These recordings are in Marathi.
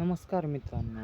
नमस्कार मित्रांनो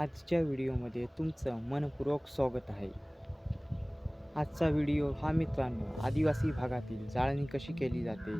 आजच्या व्हिडिओमध्ये तुमचं मनपूर्वक स्वागत आहे. आजचा व्हिडिओ हा मित्रांनो आदिवासी भागातील जाळणी कशी केली जाते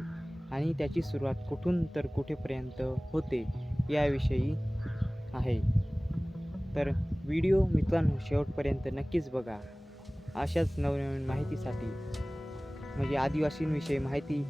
आणि त्याची सुरुवात कुठून तर कुठेपर्यंत होते याविषयी आहे. तर व्हिडिओ मित्रांनो शेवटपर्यंत नक्कीच बघा. अशाच नवनवीन माहितीसाठी म्हणजे आदिवासींविषयी माहिती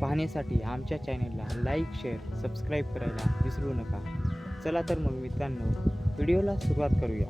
पाहण्यासाठी आमच्या चॅनलला लाईक शेअर सबस्क्राईब करायला विसरू नका. चला तर मग मित्रांनो व्हिडिओला सुरुवात करूया.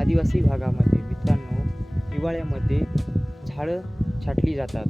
आदिवासी भागामध्ये मित्रांनो हिवाळ्यामध्ये झाडं छाटली जातात.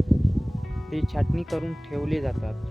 ते छाटणी करून ठेवले जातात.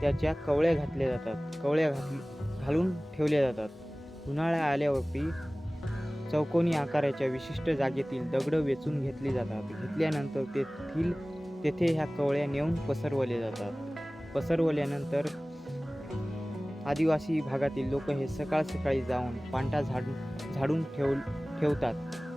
त्याच्या कवळ्या घातल्या जातात. कवळ्या घात घालून ठेवल्या जातात. उन्हाळ्या आल्यावरती चौकोनी आकाराच्या विशिष्ट जागेतील दगडं वेचून घेतली जातात. घेतल्यानंतर तेथील तेथे ह्या कवळ्या नेऊन पसरवल्या जातात. पसरवल्यानंतर आदिवासी भागातील लोक हे सकाळ सकाळी जाऊन पांटा झाड झाडून ठेव ठेवतात.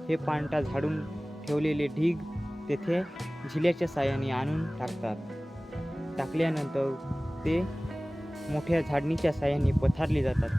हे पांटा झाडून ठेवलेले ढीग तेथे झिल्याच्या साहाय्याने आणून टाकतात. टाकल्यानंतर ते मोठ्या झाडणीच्या साहाय्याने पथारले जातात.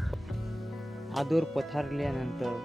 आदोर पथारल्यानंतर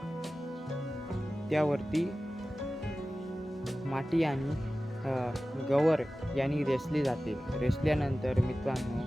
त्यावरती माती आणि गवर यांनी रेसले जाते. रेसल्यानंतर मित्रांनो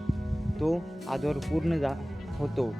तो आदर पूर्ण जा होतो.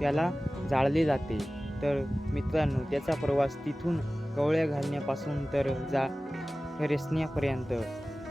त्याला जाळले जाते. तर मित्रांनो त्याचा प्रवास तिथून कवळ्या घालण्यापासून तर जा रेसण्यापर्यंत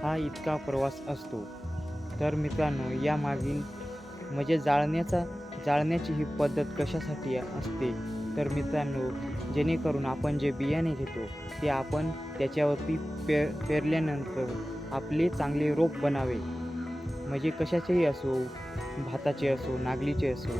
हा इतका प्रवास असतो. तर मित्रांनो यामागील म्हणजे जाळण्याचा जाळण्याची ही पद्धत कशासाठी असते? तर मित्रांनो जेणेकरून आपण जे बियाणे घेतो ते आपण त्याच्यावरती पे पेरल्यानंतर आपले चांगले रोप बनावे. म्हणजे कशाचेही असो भाताचे असो नागलीचे असो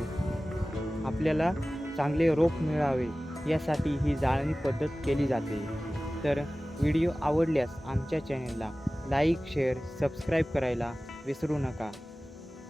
आपल्याला चांगले रोप मिळावे यासाठी ही जाळणी पद्धत केली जाते. तर व्हिडिओ आवडल्यास आमच्या चॅनलला लाईक शेअर सबस्क्राईब करायला विसरू नका.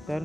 तर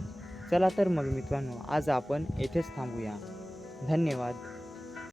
चला तर मग मित्रांनो आज आपण येथेच थांबूया. धन्यवाद.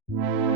Música